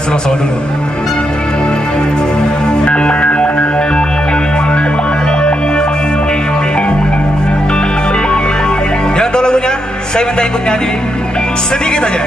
Pertama kita slow-slow dulu. Yang tahu lagunya, saya minta ikut nyanyi sedikit aja.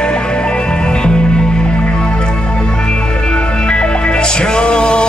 Coba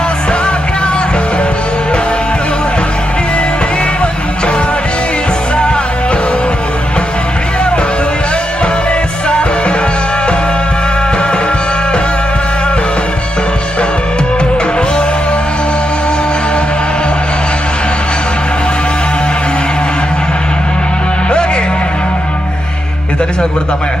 tadi lagu pertama ya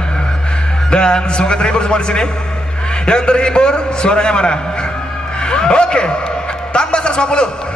Dan semoga terhibur semua di sini Yang terhibur suaranya mana? Oke Tambah 150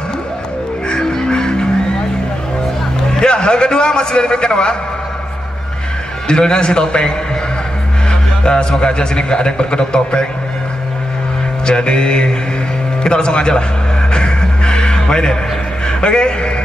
Ya, hal kedua masih dari Band Kenova Judulnya si topeng. Nah, semoga aja sini nggak ada yang berkedok topeng. Jadi kita langsung aja lah mainin. Oke. Okay.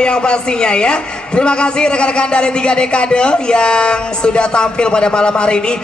Yang pastinya ya. Terima kasih rekan-rekan dari tiga dekade yang sudah tampil pada malam hari ini.